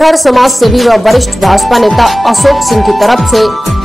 प्रखर समाज सेवी व वरिष्ठ भाजपा नेता अशोक सिंह की तरफ़ से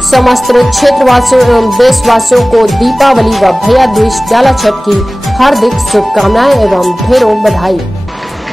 समस्त क्षेत्रवासियों एवं देशवासियों को दीपावली व भैया दूज डाला छठ की हार्दिक शुभकामनाएँ एवं ढेरों बधाई।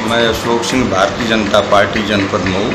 मैं अशोक सिंह, भारतीय जनता पार्टी जनपद मऊ,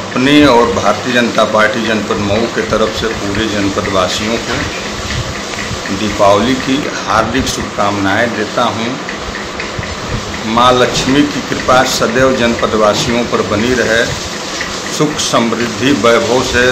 अपने और भारतीय जनता पार्टी जनपद मऊ के तरफ़ से पूरे जनपद वासियों को दीपावली की हार्दिक शुभकामनाएँ देता हूँ। माँ लक्ष्मी की कृपा सदैव जनपदवासियों पर बनी रहे, सुख समृद्धि, वैभव से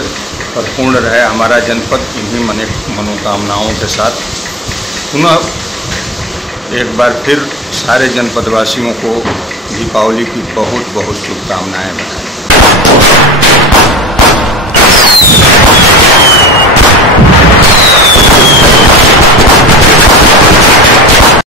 परिपूर्ण रहे हमारा जनपद। इन्हीं मने मनोकामनाओं के साथ पुनः एक बार फिर सारे जनपदवासियों को दीपावली की बहुत बहुत शुभकामनाएँ बताएँ।